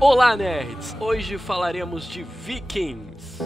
Olá, nerds! Hoje falaremos de Vikings.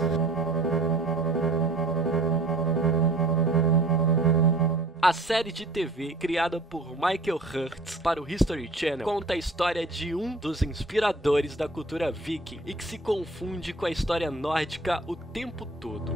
A série de TV criada por Michael Hurts para o History Channel conta a história de um dos inspiradores da cultura viking e que se confunde com a história nórdica o tempo todo.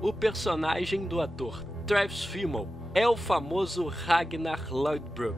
O personagem do ator Travis Fimmel é o famoso Ragnar Lodbrok.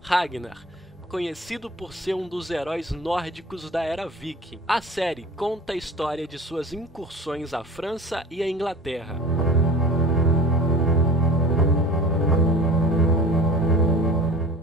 Ragnar conhecido por ser um dos heróis nórdicos da era viking. A série conta a história de suas incursões à França e à Inglaterra.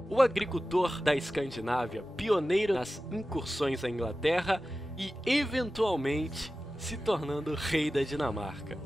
O agricultor da Escandinávia, pioneiro nas incursões à Inglaterra e, eventualmente, se tornando rei da Dinamarca.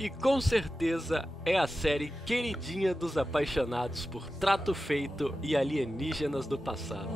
E com certeza é a série queridinha dos apaixonados por trato feito e alienígenas do passado.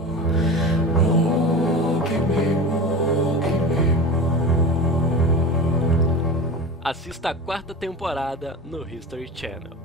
Assista a quarta temporada no History Channel.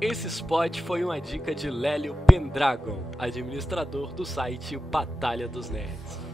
Esse spot foi uma dica de Lélio Pendragon, administrador do site Batalha dos Nerds.